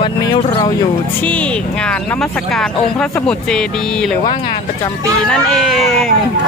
วันนี้เราอยู่ที่งานนมัสการองค์พระสมุทรเจดีย์หรือว่างานประจำปีนั่นเองเ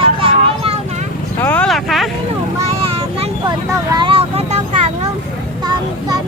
ราจะให้เรานะอ๋อเหรอคะที่หนูไปอะมันฝนตกแล้วเราก็ต้องกางร่มตอนตอน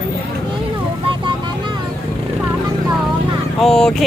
ที่หนูไปตอนนั้นอะฟ้ามันร้องอะ โอเค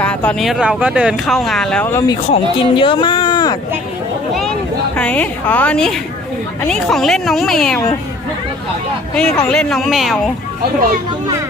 มาตอนนี้เราก็เดินเข้างานแล้วแล้วมีของกินเยอะมากอยากกินของเล่นไหนอ๋ออันนี้ อันนี้ของเล่นน้องแมว นี่ของเล่นน้องแมวเลี้ยงน้องหมา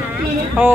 โอ้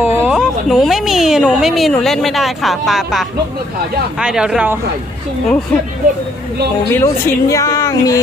หนูไม่มีหนูไม่มีหนูเล่นไม่ได้ค่ะปาปะไปเดี๋ยวเราโอ้โหโอ้มีลูกชิ้นย่างมี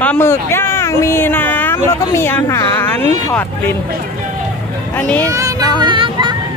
ปลาหมึกย่างมีน้ำแล้วก็มีอาหารทอดลินอันนี้น้อง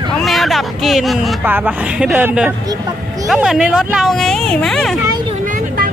น้องแมวดับกลินป่าบายเดินเดินกิ๊บปักกิ๊บก็เหมือนในรถเราไงแม่ใช่อยู่นั่นปัง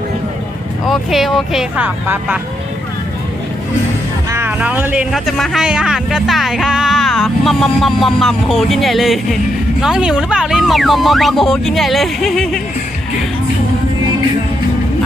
โอเคโอเคค่ะปาปะอ้าว น้องละลินเขาจะมาให้อาหารกระต่ายค่ะมัมมัมมัมมัมมัมโหกินใหญ่เลย น้องหิวหรือเปล่าลินมัมมัมมัมมัมโหกินใหญ่เลย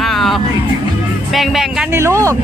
อ้าวแบ่งแบ่งกันดิลูก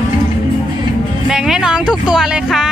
แบ่งให้น้องทุกตัวเลยค่ะ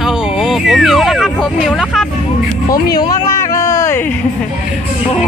โอ้โหผมหิวแล้วครับ ผมหิวแล้วครับ ผมหิวมากๆเลยอ้โห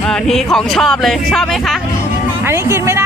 เออนี่ของชอบเลยชอบไหมคะ อันนี้กินไม่ได้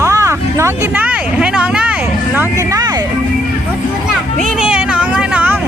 อ๋อ น้องกินได้ ให้น้องได้ น้องกินได้อุดอุดล่ะนี่นี่ให้น้องให้น้อง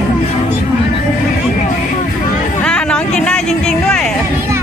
อ่า น้องกินได้จริง ๆด้วยนี่ล่ะ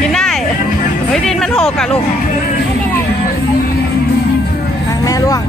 กินได้เฮ้ยดินมันโหกอะลูกไม่เป็นไรทางแม่ล่วง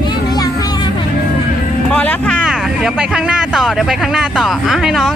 แม่หนูอยากให้อาหารพอแล้วค่ะ เดี๋ยวไปข้างหน้าต่อ เดี๋ยวไปข้างหน้าต่อ อะให้น้อง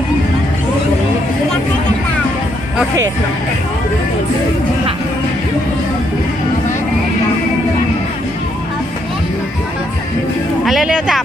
อยากให้กระต่ายโอเค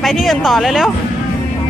ไปที่อื่นต่อเร็ว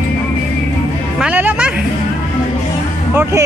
ๆ มาเร็วๆ มา โอเค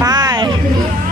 ไป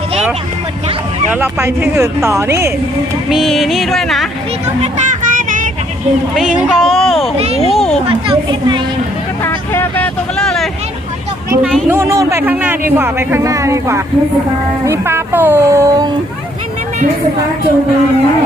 จะได้จับกดนะเดี๋ยวเราไปที่อื่นต่อนี่ มีนี่ด้วยนะ มีตุ๊กตาใครไหมบิงโกโอ้โหขอจบได้ไหมกระตาแคร์แบร์ตัวเบลอเลยแม่ขอจบได้ไหมนู่นนู่นไปข้างหน้าดีกว่าไปข้างหน้าดีกว่า มีปลาโป่งแม่แม่แม่เทศกาลจูงมือแล้ว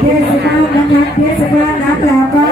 เทศกาลนะครับเทศกาลนับแล้วก็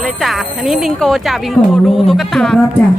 เอ๊ะอะไรจ้ะ อันนี้บิงโกจ้ะบิงโกดูตุ๊กตารอบจาก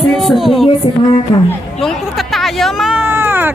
เส้นสุดที่25ค่ะลุงตุ๊กตาเยอะมาก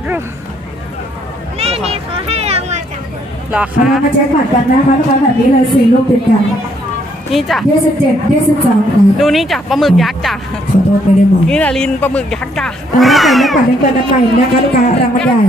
แม่นี่เขาให้รางวัลจากเหรอมาคะมาแจ็คพอตกันนะคะทุกคนแบบนี้เลยสี่ลูกติดกันนี่จ้ะ27 22ค่ะดูนี่จ้ะปลาหมึกยักษ์จ้ะขอโทษไม่ได้มองนี่แหละลินปลาหมึกยักษ์จ้ะเอาละกันนักปัดนักปัดนักไปนะคะลูกค้ารางวัลใหญ่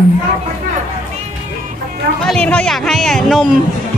ป้าลินเขาอยากให้นม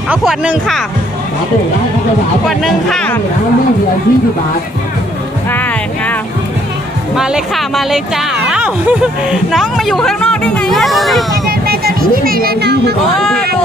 เอาขวดหนึ่งค่ะ ขวดหนึ่งค่ะได้ค่ะมาเลยค่ะ มาเลยจ้าอ้าวน้องมาอยู่ข้างนอกได้ไงเนไปตัวนี้ที่แม่และน้องโอ้ยดู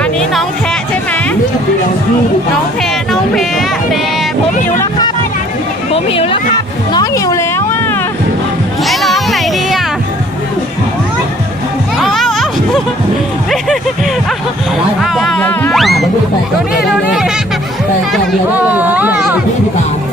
อันนี้น้องแพะใช่ไหมน้องแพะน้องแพะแต่ผมหิวแล้วครับ ผมหิวแล้วครับ น้องหิวแล้วอะ เอาเอาเอาเอาเอาเอาดูนี่ดูนี่แต่กล่องเดียวได้เลยครับกล่องเดียวยี่สิบบา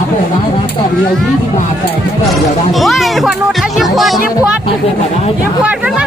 ครับผมได้ครับกล่องเดียวยี่สิบบาทแต่แค่กล่องเดียวได้โอ้ยขวดหลุดอะหยิบขวดหยิบขวดถ้าเป็นขายได้หยิบขวดขึ้นมา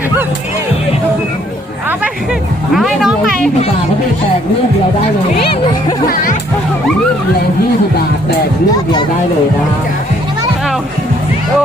เอาไปเอาให้น้องใหม่ยี่สิบบาทถ้าเป็นแตกเรื่องเดียวได้เลยนี่เรื่องเดียวยี่สิบบาทแตกเรื่องเดียวได้เลยนะเอาดู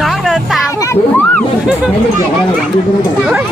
น้องเดินตามซื้อสามเรื่องไม่เรื่องเดียวได้เลยที่ไม่ต้องจ่าย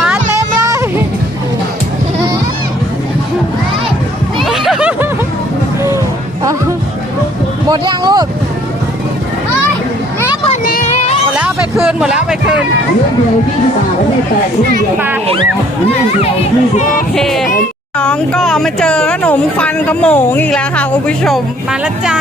มาเต็มเลย หมดยังลูกเฮ้ยแม่หมดแล้วหมดแล้วเอาไปคืนหมดแล้วเอาไปคืน เรื่องเดียวยี่สิบบาทแล้วไม่แตกเรื่องเดียวได้เลยนะเรื่องเดียวยี่สิบ โอเค น้องก็มาเจอขนมควันขโมงอีกแล้วค่ะคุณผู้ชมมาแล้วจ้า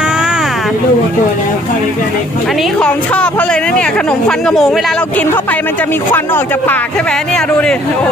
ลูกตัวแล้วเข้าเล็กเล็กอันนี้ของชอบเขาเลยนะเนี่ย ขนมควันขโมงเวลาเรากินเข้าไปมันจะมีควันออกจากปากใช่ไหมเนี่ยดูดิ โอ้โห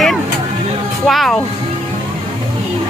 ลิ้นว้าว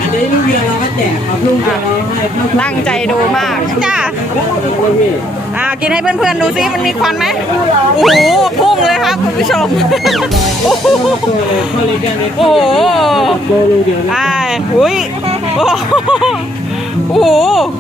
อันนี้ลูกเรือเราก็แจกครับลูกเรือเราให้เข้าตั้งใจดูมากจ้าอ่ากินให้เพื่อนๆดูซิมันมีควันไหมโอ้โหพุ่งเลยครับคุณผู้ชมโอ้โหตัวเลยกันเลยโอ้โหโบลูเดียวนะอ่าอุ้ยโอ้โหโอ้โห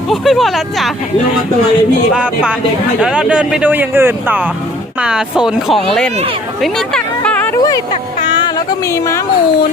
โอ้ยพอแล้วจ้ะลงมาตัวเลยพี่ปาปาเด็กๆเดี๋ยวเราเดินไปดูอย่างอื่นต่อ มาโซนของเล่นเฮ้ยมีตักปลาด้วยตักปลาแล้วก็มีม้าหมุน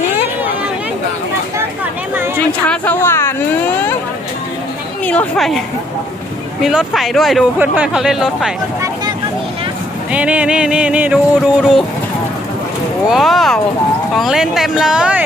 ได้ไหมชิงช้าสวรรค์มีรถไฟ มีรถไฟด้วยดูเพื่อนๆเขาเล่นรถไฟบัตเตอร์ก็มีนะนี่นี่นี่นี่นี่ดูดูดูว้าวของเล่นเต็มเลย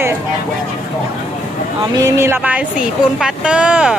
อ๋อมีมีระบายสีปูนปัตเตอร์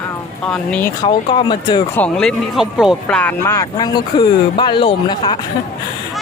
อ้าวตอนนี้เขาก็มาเจอของเล่นที่เขาโปรดปรานมาก นั่นก็คือบ้านลมนะคะ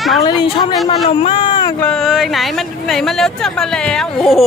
น้องเลลินชอบเล่นบ้านลมมากเลย ไหนมัน ไหนมาแล้วจะมาแล้ว โอ้โห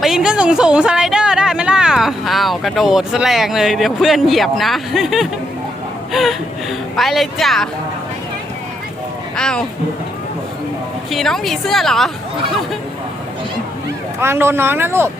ปีนขึ้นสูงสูงๆสไลเดอร์ได้ไหมล่ะ อ้าวกระโดดแสลงเลยเดี๋ยวเพื่อนเหยียบนะ ไปเลยจ้ะ อ้าว ขี่น้องผีเสื้อเหรอระวังโดนน้องนะลูก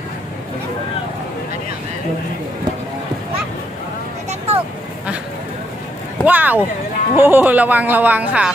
มันจะตกว้าว โอ้โหระวังระวังค่ะ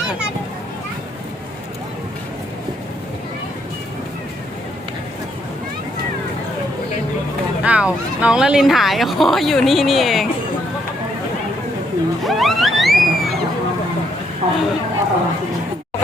อ้าวน้องละลินถ่ายอ๋ออยู่นี่นี่เอง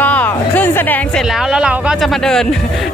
ก็ขึ้นแสดงเสร็จแล้วแล้วเราก็จะมาเดิน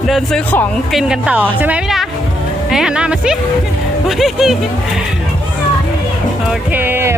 เดินซื้อของกินกันต่อ ใช่ไหมพี่ดาไหนหันหน้ามาสิ โอเค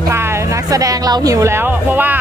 ไปนักแสดงเราหิวแล้ว เพราะว่า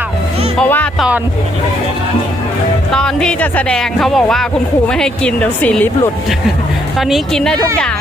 เพราะว่าตอน ตอนที่จะแสดงเขาบอกว่าคุณครูไม่ให้กินเดี๋ยวสีลิปหลุด ตอนนี้กินได้ทุกอย่าง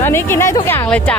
ตอนนี้กินได้ทุกอย่างเลยจ้ะ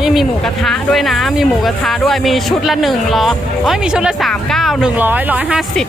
นี่มีหมูกระทะด้วยนะ มีหมูกระทะด้วย มีชุดละหนึ่งร้อยอ๋อมีชุดละสามเก้าหนึ่งร้อยร้อยห้าสิบ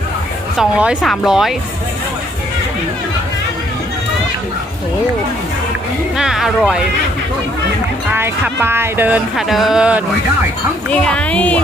สองร้อยสามร้อย อร่อยไปค่ะไปเดินค่ะเดินได้ทั้งนี่ไง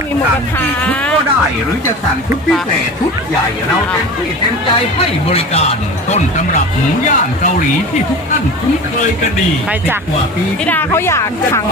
มีหมูกระทะชุดก็ได้หรือจะสั่งชุดพิเศษชุดใหญ่เราเต็มที่เต็มใจให้บริการ ต้นตำรับหมูย่างเกาหลีที่ทุกท่านคุ้นเคยกันดีไปจ้ะสิบกว่าปีพี่ดาเขาอยากถัง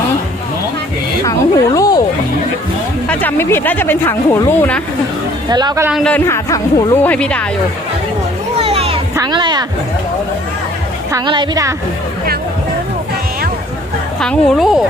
น้องเก๋ถังหูลูกถ้าจำไม่ผิดน่าจะเป็นถังหูลูกนะเดี๋ยวเรากำลังเดินหาถังหูลูกให้พี่ดาอยู่รู้อะไรอะถังอะไรอะถังอะไรพี่ดายังรู้ถูกแล้ว ถังหูลูก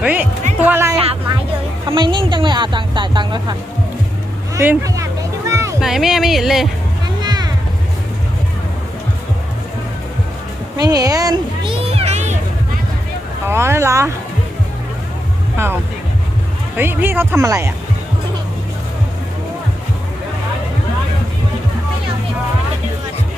เฮ้ย ตัวอะไรจับไม้เยอะทำไมนิ่งจังเลยอะตังจ่ายตังค์ด้วยค่ะปินขยับได้ด้วยไหนแม่ไม่เห็นเลย นั่นน่ะไม่เห็น นี่ไงอ๋อนั่นเหรออ้าวเฮ้ย พี่เขาทำอะไรอะ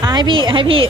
เอาให้พี่ให้พี่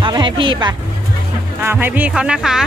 เอาไปให้พี่ไปเอาให้พี่เขานะคะ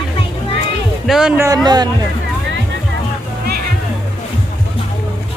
เดินเดินเดิน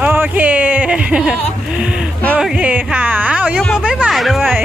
โอเค โอเคค่ะอ้าวยกมือบ๊ายบายด้วย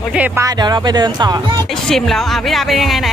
โอเคป้าเดี๋ยวเราไปเดินต่อไปชิมแล้วอะพี่ดาเป็นยังไงไหน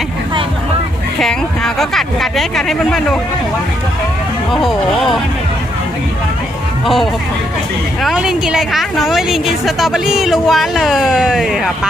แข็งอะก็กัดกัดได้กัดให้เพื่อนๆดู โอ้โห โอ้หน้องลินกินอะไรคะ น้องลินกินสตรอเบอรี่ล้วนเลยค่ะไป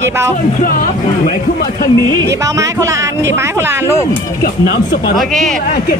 หยิบเอาแหวกเข้ามาทางนี้หยิบเอาไม้คนละอันหยิบไม้คนละอันลูกกับน้ำสปาโอร์ตเค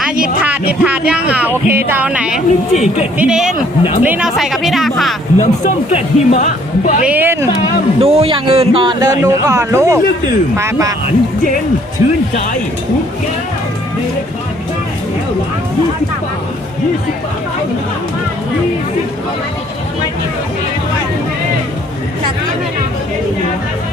อะหยิบถาดหยิบถาดย่างอะโอเคจะเอาไหนลิ้นจี่เกล็ดพี่ดินน้ำลินเอาใส่กับพี่ดาค่ะน้ำส้มเกล็ดหิมะใบลินแปมดูอย่างอื่นก่อนเดินดูก่อนลูกเลือกดื่มไปหไปวานเย็นชื่นใจทุกแก้วในราคาแค่แก้วละ20บาท20บาทเท่านั้น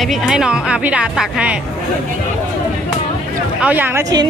ให้พี่ให้น้องอ่าพี่ดาตักให้ เอาอย่างละชิ้น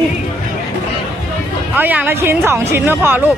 เอาอย่างละชิ้นสองชิ้นก็พอลูก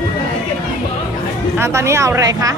อะตอนนี้เอาอะไรคะ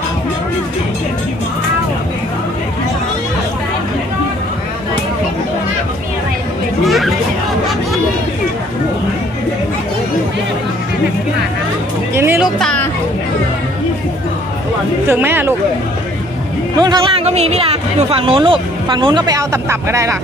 มีพี่ดาอยู่ฝั่งนู้นลูก ฝั่งนู้นก็ไปเอาต่ำๆก็ได้ล่ะ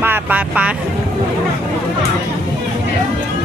ไปไปไป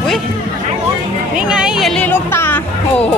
อุ้ยนี่ไงเยลลี่ลูกตา โอ้โห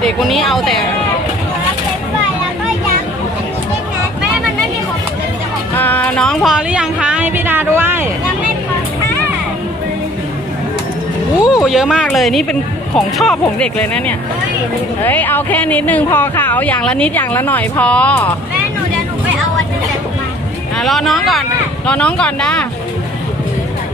เด็กคนนี้เอาแต่รับเป็นไฟแล้วก็ยักษ์เล่นนะแม่มันไม่มีของหนูเลยมีแต่ของอ่าน้องพอหรือยังคะให้พี่ดาด้วยยังไม่พอค่ะ อู้เยอะมากเลยนี่เป็นของชอบของเด็กเลยนะเนี่ยเฮ้ยเอาแค่นิดนึงพอค่ะเอาอย่างละนิดอย่างละหน่อยพอแม่หนูเดี๋ยวหนูไปเอาวันนึงเดี๋ยวหนูมาอะรอน้องก่อน รอน้องก่อนด้า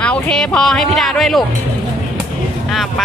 เอาโอเคพอให้พี่ดาด้วยลูกอะไป